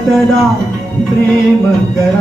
शतदा प्रेम करावे.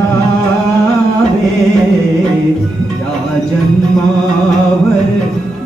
या जन्मावर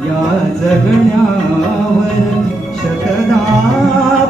या जगण्यावर शतदा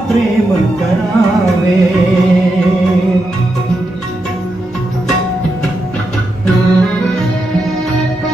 प्रेम करावे.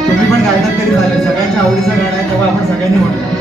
तुम्ही पण गायनात तरी झाले सगळ्यांच्या आवडीचं गाणं आहे तेव्हा आपण सगळ्यांनी म्हणतो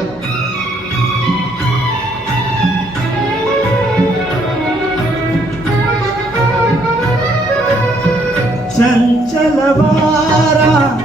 तलवारा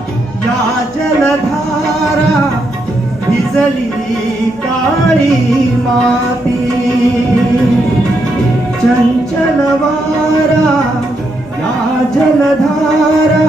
या जलधारा भिजली काळी माती. चंचलवारा या जलधारा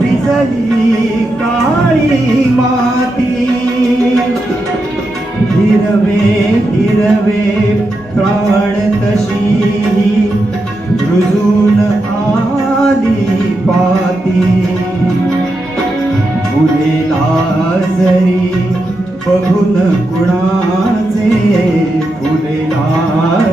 भिजली काळी माती. हिरवे हिरवे प्राण तशी रुजून आली बघून कुणाचे फुलेला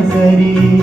जरी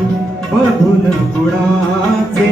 बघून कुणाचे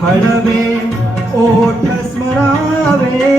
हळवे ओठ स्मरावे.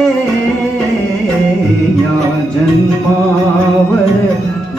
या जन्मावर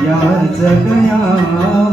या जगया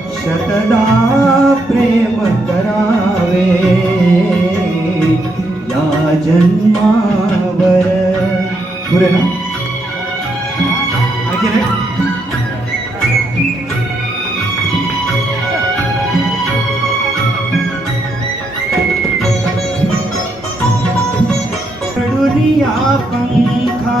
पंखा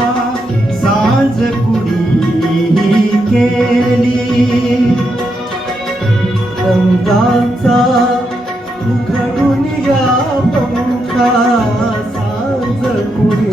सांज केली. रंगाचा उघडून या पंखा सांज कुणी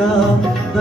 काळोखाच्या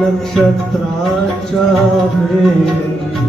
नक्षत्राच्या भेटी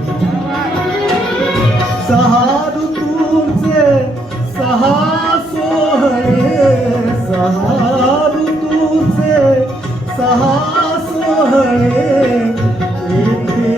सहा ऋतूंचे सहा सोहळे सहा ऋतूंचे सहा सोहळे येथे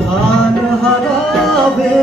भान हरावे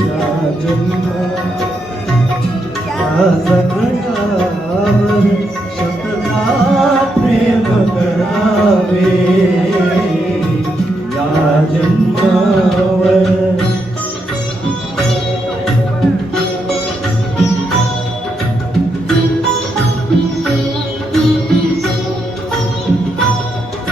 या जन्मात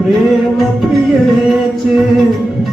प्रेम प्रियेचे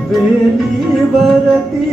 वेलीवरती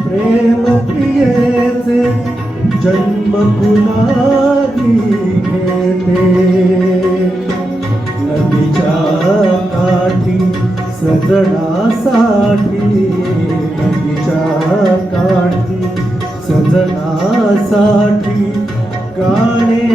प्रेम प्रियेचे जन्म कुणाली घेते. नदीच्या काठी सजनासाठी. नदीच्या काठी सजनासाठी. गाणे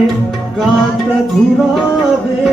गात झुरावे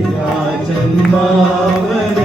या जन्मावर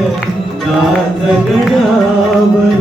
या जगण्यावर.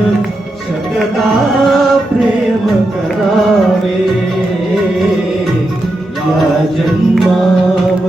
शतदा प्रेम करावे या जन्मावर